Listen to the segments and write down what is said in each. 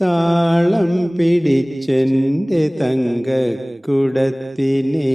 താളം പിടിച്ചെന്റെ തങ്കക്കുടത്തിനെ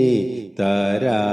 താരാട്ടുപാടുന്നു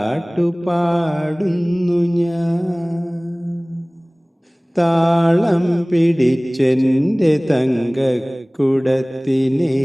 ഞാൻ. താളം പിടിച്ചെന്റെ തങ്കക്കുടത്തിനെ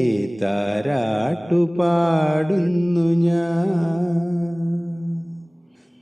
താരാട്ടുപാടുന്നു ഞാൻ.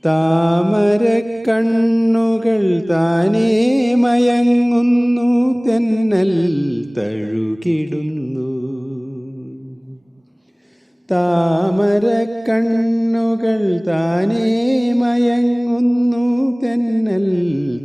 താമര കണ്ണുകൾ താനേ മയങ്ങുന്നു തെന്നൽ തഴുകിടുന്നു താമര കണ്ണുകൾ താനേ മയങ്ങുന്നു തെന്നൽ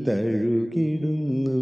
തഴുകിടുന്നു.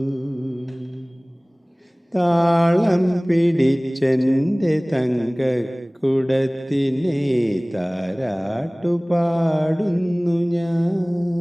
താളം പിടിച്ചെന്റെ തങ്കക്കുടത്തിനെ താരാട്ടുപാടുന്നു ഞാൻ.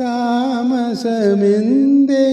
താമസമെന്തേ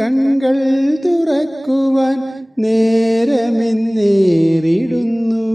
കണ്ണുകൾ തുറക്കുവാൻ നേരമെന്നേറിടുന്നു.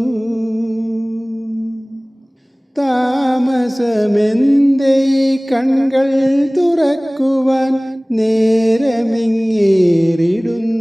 താമസമെന്തേ കണ്ണുകൾ തുറക്കുവാൻ നേരമിങ്ങേറിടുന്നു.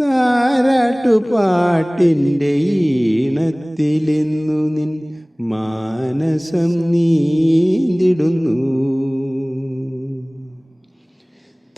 താരാട്ടുപാട്ടിന്റെ ഈണത്തിലെന്നു നിൻ മാനസം നീന്തിടുന്നു.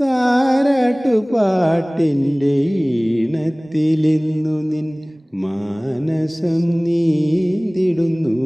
താരാട്ടുപാട്ടിന്റെ ഈണത്തിലെന്നു നിൻ മാനസം നീന്തിടുന്നു.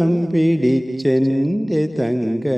താളം പിടിച്ചെന്റെ തങ്കക്കുടത്തിലെ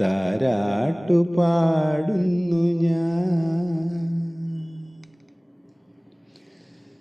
താരാട്ടു പാടുന്നു ഞാൻ.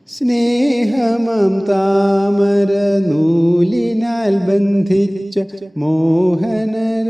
സ്നേഹമം താമര നൂലിനാൽ ബന്ധിച്ച മോഹനരാഗവല്ലി.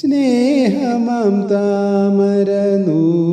സ്നേഹമം താമര നൂലിനാൽ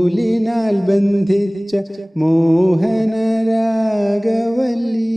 ബന്ധിച്ച മോഹനരാഗവല്ലി.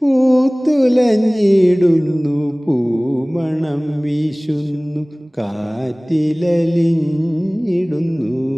പൂത്തുലഞ്ഞിടുന്നു പൂമണം വീശുന്നു കാറ്റിലലിഞ്ഞിടുന്നു.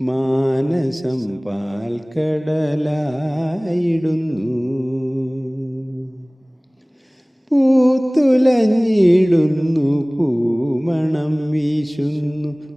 മാനസം പാൽക്കടലായിടുന്നു. പൂത്തുലഞ്ഞിടുന്നു വീശുന്നു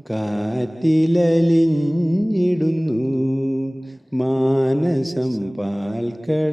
കാറ്റിലലിഞ്ഞിടുന്നു. മാനസം പാൽക്കടലായിടുന്നു.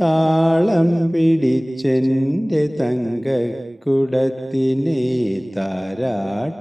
താളം പിടിച്ചെന്റെ തങ്കക്കുടത്തിനെ താരാട്ടുപാടുന്നു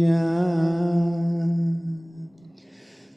ഞാൻ.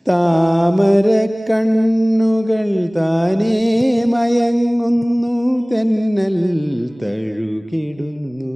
താമര കണ്ണുകൾ താനേ മയങ്ങുന്നു തെന്നൽ തഴുകിടുന്നു.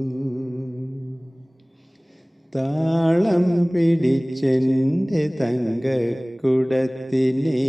താളം പിടിച്ചെന്റെ തങ്കക്കുടത്തിനെ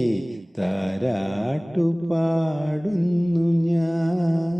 താരാട്ടുപാടുന്നു ഞാൻ.